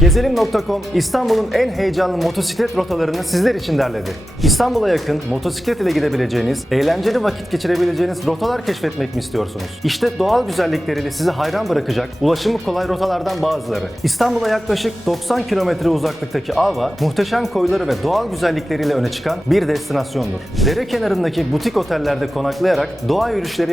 Gezelim.com İstanbul'un en heyecanlı motosiklet rotalarını sizler için derledi. İstanbul'a yakın motosiklet ile gidebileceğiniz, eğlenceli vakit geçirebileceğiniz rotalar keşfetmek mi istiyorsunuz? İşte doğal güzellikleriyle sizi hayran bırakacak, ulaşımı kolay rotalardan bazıları. İstanbul'a yaklaşık 90 kilometre uzaklıktaki Ava, muhteşem koyları ve doğal güzellikleriyle öne çıkan bir destinasyondur. Dere kenarındaki butik otellerde konaklayarak doğa yürüyüşleri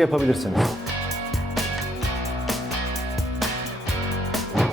yapabilirsiniz.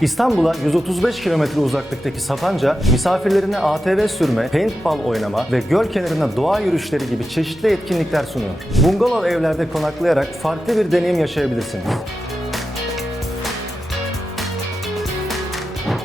İstanbul'a 135 kilometre uzaklıktaki Sapanca, misafirlerine ATV sürme, paintball oynama ve göl kenarında doğa yürüyüşleri gibi çeşitli etkinlikler sunuyor. Bungalov evlerde konaklayarak farklı bir deneyim yaşayabilirsiniz.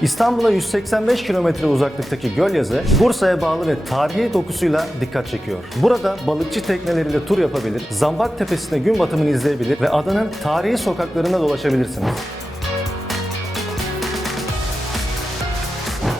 İstanbul'a 185 kilometre uzaklıktaki Gölyazı, Bursa'ya bağlı ve tarihi dokusuyla dikkat çekiyor. Burada balıkçı tekneleriyle tur yapabilir, Zambak Tepesi'nde gün batımını izleyebilir ve adanın tarihi sokaklarına dolaşabilirsiniz.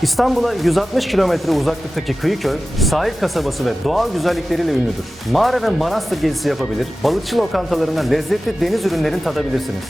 İstanbul'a 160 kilometre uzaklıktaki Kıyıköy, sahil kasabası ve doğal güzellikleriyle ünlüdür. Mağara ve manastır gezisi yapabilir, balıkçı lokantalarına lezzetli deniz ürünlerini tadabilirsiniz.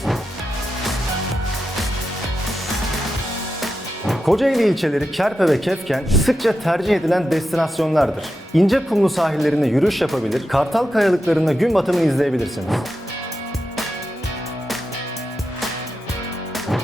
Kocaeli ilçeleri Kerpe ve Kefken sıkça tercih edilen destinasyonlardır. İnce kumlu sahillerinde yürüyüş yapabilir, Kartal kayalıklarında gün batımını izleyebilirsiniz.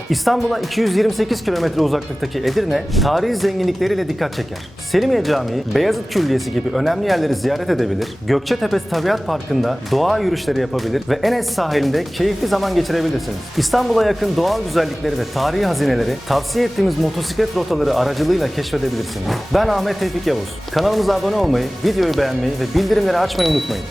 İstanbul'a 228 kilometre uzaklıktaki Edirne, tarihi zenginlikleriyle dikkat çeker. Selimiye Camii, Beyazıt Külliyesi gibi önemli yerleri ziyaret edebilir, Gökçetepe Tabiat Parkı'nda doğa yürüyüşleri yapabilir ve Enes sahilinde keyifli zaman geçirebilirsiniz. İstanbul'a yakın doğal güzellikleri ve tarihi hazineleri tavsiye ettiğimiz motosiklet rotaları aracılığıyla keşfedebilirsiniz. Ben Ahmet Tevfik Yavuz. Kanalımıza abone olmayı, videoyu beğenmeyi ve bildirimleri açmayı unutmayın.